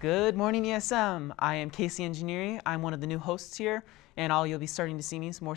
Good morning, ESM. I am Casey Engineering. I'm one of the new hosts here, and all you'll be starting to see me more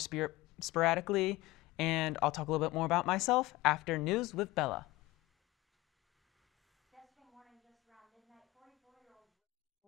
sporadically. And I'll talk a little bit more about myself after news with Bella.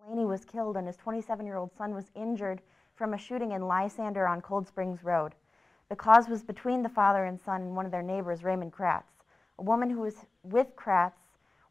Laney was killed and his 27-year-old son was injured from a shooting in Lysander on Cold Springs Road. The cause was between the father and son and one of their neighbors, Raymond Kratz. A woman who was with Kratz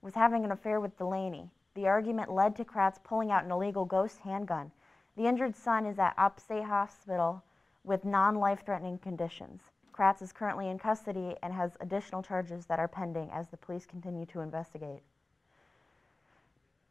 was having an affair with Delaney. The argument led to Kratz pulling out an illegal ghost handgun. The injured son is at Upstate Hospital with non-life-threatening conditions. Kratz is currently in custody and has additional charges that are pending as the police continue to investigate.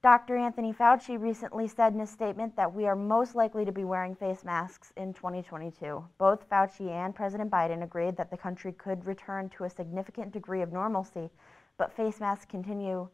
Dr. Anthony Fauci recently said in a statement that we are most likely to be wearing face masks in 2022. Both Fauci and President Biden agreed that the country could return to a significant degree of normalcy, but face masks continue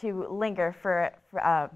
to linger for, for uh,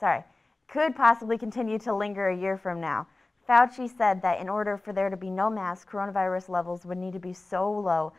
sorry, could possibly continue to linger a year from now. Fauci said that in order for there to be no mass, coronavirus levels would need to be so low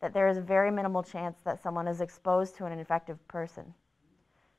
that there is a very minimal chance that someone is exposed to an infected person.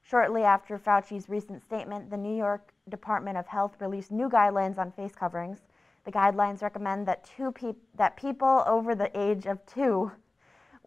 Shortly after Fauci's recent statement, the New York Department of Health released new guidelines on face coverings. The guidelines recommend that, two that people over the age of two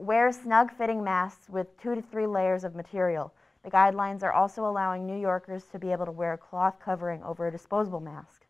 wear snug fitting masks with two to three layers of material. The guidelines are also allowing New Yorkers to be able to wear a cloth covering over a disposable mask.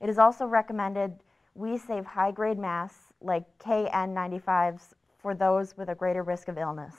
It is also recommended we save high grade masks like KN95s for those with a greater risk of illness.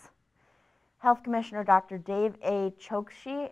Health Commissioner Dr. Dave A. Chokshi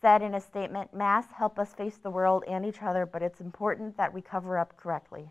said in a statement, masks help us face the world and each other, but it's important that we cover up correctly.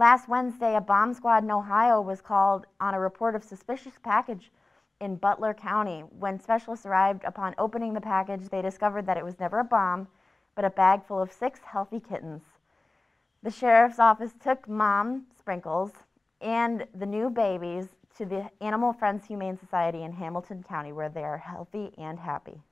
Last Wednesday, a bomb squad in Ohio was called on a report of suspicious package in Butler County. When specialists arrived upon opening the package, they discovered that it was never a bomb, but a bag full of six healthy kittens. The sheriff's office took mom, Sprinkles, and the new babies to the Animal Friends Humane Society in Hamilton County, where they are healthy and happy.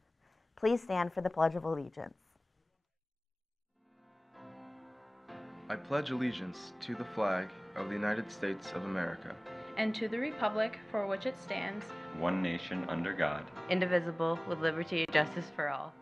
Please stand for the Pledge of Allegiance. I pledge allegiance to the flag of the United States of America and to the republic for which it stands, one nation under God, indivisible, with liberty and justice for all.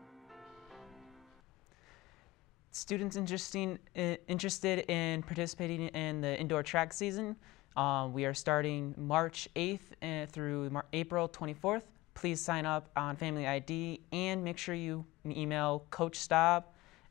Students interesting, uh, interested in participating in the indoor track season, uh, we are starting March 8th uh, through Mar- April 24th. Please sign up on Family ID and make sure you email Coach Staub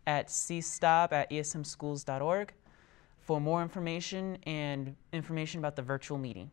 at cstaub at esmschools.org for more information and information about the virtual meeting.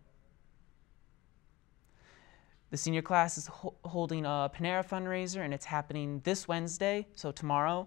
The senior class is ho- holding a Panera fundraiser and it's happening this Wednesday, so tomorrow,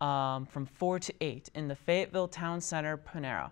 um, from 4 to 8 in the Fayetteville Town Center Panera.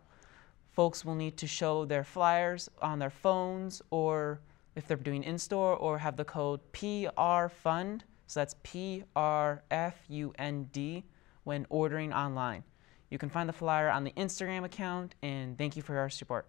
Folks will need to show their flyers on their phones or if they're doing in store or have the code PRFUND, so that's P R F U N D when ordering online. You can find the flyer on the Instagram account, and thank you for your support.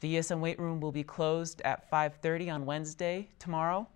The ESM weight room will be closed at 5:30 on Wednesday tomorrow.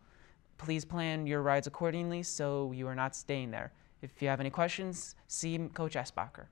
Please plan your rides accordingly so you are not staying there. If you have any questions, see Coach Esbacher.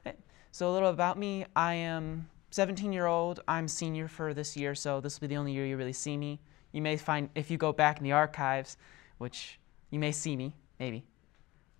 Okay. So a little about me. I am 17 year old. I'm senior for this year, so this will be the only year you really see me. You may find if you go back in the archives, which you may see me, maybe.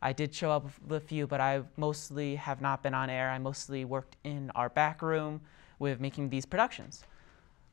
I did show up with a few, but I mostly have not been on air. I mostly worked in our back room with making these productions.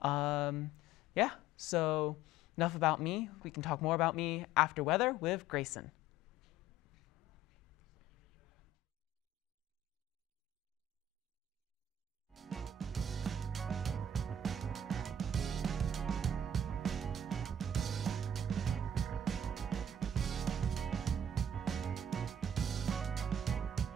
Um, yeah, so enough about me. We can talk more about me after weather with Grayson.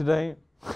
Today,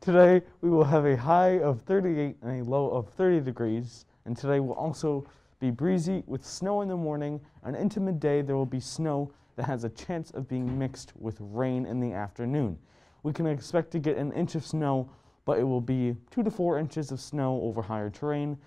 today we will have a high of 38 and a low of 30 degrees, and today will also be breezy with snow in the morning, and into midday there will be snow that has a chance of being mixed with rain in the afternoon. We can expect to get an inch of snow but it will be two to four inches of snow over higher terrain.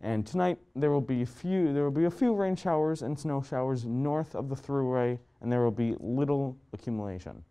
And tonight there will be a few there will be a few rain showers and snow showers north of the thruway, and there will be little accumulation.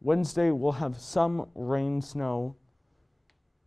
Wednesday we'll have some rain snow.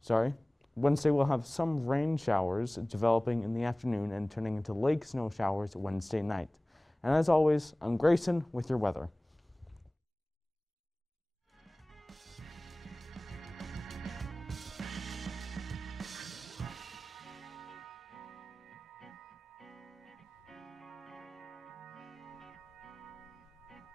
Sorry. Wednesday we'll have some rain showers developing in the afternoon and turning into lake snow showers Wednesday night. And as always, I'm Grayson with your weather.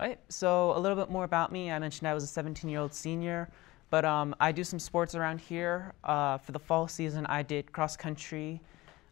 All right, so a little bit more about me. I mentioned I was a 17 year old senior, but um, I do some sports around here. Uh, for the fall season, I did cross country.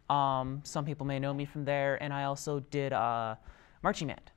Um, some people may know me from there, and I also did uh, marching band,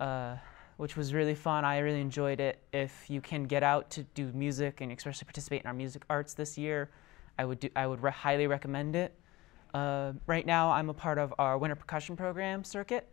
uh, which was really fun. I really enjoyed it. If you can get out to do music and especially participate in our music arts this year, I would do, I would re- highly recommend it. Uh, right now, I'm a part of our winter percussion program circuit,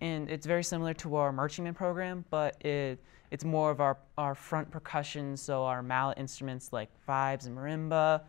and it's very similar to our marching band program, but it it's more of our, our front percussion, so our mallet instruments like vibes and marimba,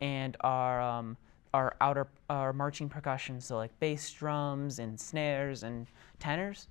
and our um, our outer our marching percussion, so like bass drums and snares and tenors.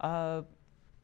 Uh,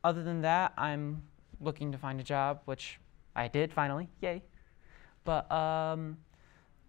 other than that, I'm looking to find a job, which I did finally, yay! But um,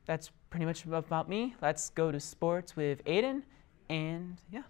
that's pretty much about me. Let's go to sports with Aiden, and yeah.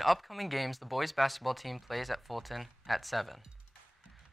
In upcoming games, the boys basketball team plays at Fulton at 7.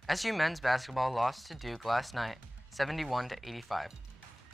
SU men's basketball lost to Duke last night, 71 to 85.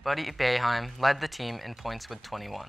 Buddy Boeheim led the team in points with 21.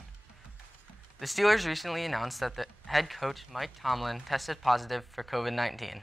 The Steelers recently announced that the head coach Mike Tomlin tested positive for COVID-19.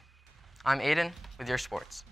I'm Aiden with your sports.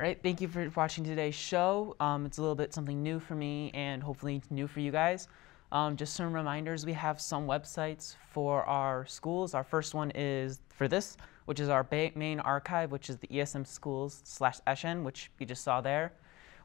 All right, thank you for watching today's show. Um, it's a little bit something new for me and hopefully new for you guys. Um, just some reminders we have some websites for our schools. Our first one is for this, which is our main archive, which is the ESM schools slash SN, which you just saw there.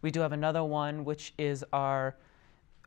We do have another one, which is our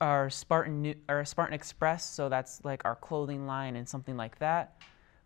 our Spartan our Spartan Express, so that's like our clothing line and something like that.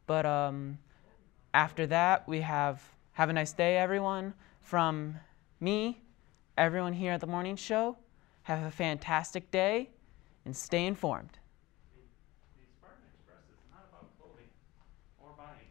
But um, after that, we have have a nice day, everyone. From me, everyone here at the morning show, have a fantastic day and stay informed. Spartan Express is not about clothing or buying.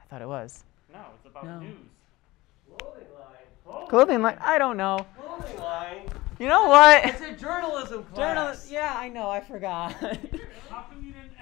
I thought it was. No, it's about No. news. Clothing line. Clothing line? I don't know. Clothing line. You know what? It's a journalism class. Journalist. Yeah, I know. I forgot. How come you didn't end